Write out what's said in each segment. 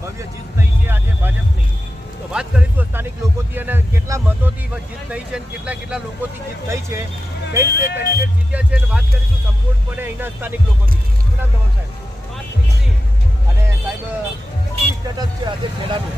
ભવ્ય જીત થઈ છે આજે ભાજપની. તો વાત કરીશું સ્થાનિક લોકોથી અને કેટલા મતોથી જીત થઈ છે અને કેટલા કેટલા લોકોથી જીત થઈ છે કઈ રીતે કેન્ડિડેટ જીત્યા છે અને વાત કરીશું સંપૂર્ણપણે અહીંના સ્થાનિક લોકોથી. શું નામ તમારું સાહેબ? અને સાહેબ શું સ્ટેટસ છે આજે ખેડાનું?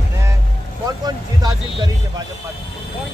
અને કોણ કોણ જીત હાસિલ કરી છે ભાજપ પાસે વોર્ડ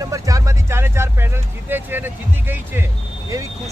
નંબર ચારમાંથી ચારે ચાર પેનલ જીતે છે અને જીતી ગઈ છે.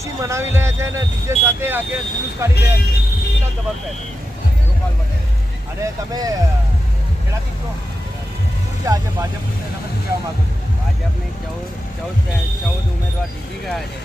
ખુશી મનાવી રહ્યા છે અને ડીજે સાથે આગળ જુલુસ કાઢી રહ્યા છે. શું જબરદસ્ત. ગોપાલ પટેલ. અને તમે ખેડાતી છો? શું છે આજે ભાજપને તમે શું કહેવા માંગો છો? ભાજપની ચૌદ ચૌદ ચૌદ ઉમેદવાર જીતી ગયા છે.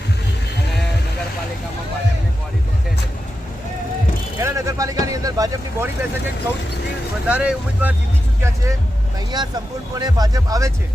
અને નગરપાલિકામાં ભાજપની બોડી બેસે છે. ખેડા નગરપાલિકાની અંદર ભાજપની બોડી બેસે છે. સૌથી વધારે ઉમેદવાર જીતી ચૂક્યા છે. અહીંયા સંપૂર્ણપણે ભાજપ આવે છે.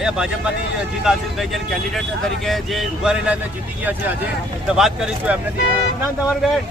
અહીંયા ભાજપમાંથી જીત હાસિલ થઈ છે અને કેન્ડિડેટ તરીકે જે ઊભા રહેલા છે જીતી ગયા છે આજે તો વાત કરીશું એમનેથી નામ તમારું બેન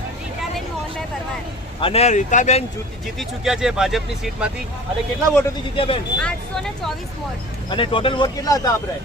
અને રીતાબેન જીતી ચૂક્યા છે ભાજપની સીટમાંથી અને કેટલા વોટોથી જીત્યા બેન આઠસો ને ચોવીસ વોટ અને ટોટલ વોટ કેટલા હતા આપણે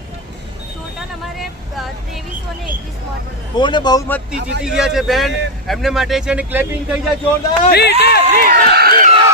પૂર્ણ બહુમતથી જીતી ગયા છે બેન એમને માટે છે અને ક્લેપિંગ થઈ જાય જોરદાર રીતાબેન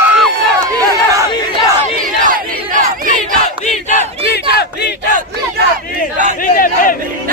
અહીંના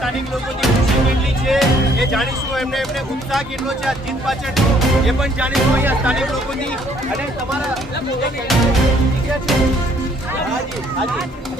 કેટલી છે એ જાણીશું. એમને એમને ઉત્સાહ કેટલો છે? આ જીત પાછળનો એ પણ જાણીશું સ્થાનિક લોકોની અને તમારા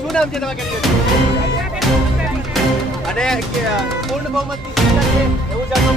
શું નામ છે તમારા? અને પૂર્ણ બહુમતથી છે. એવું જાણવા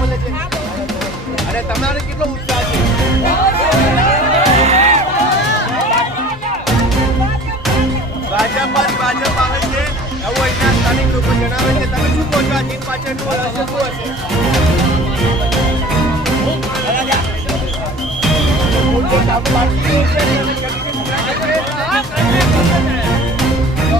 જીત પાછળનું શું હશે?